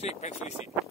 straight back solicit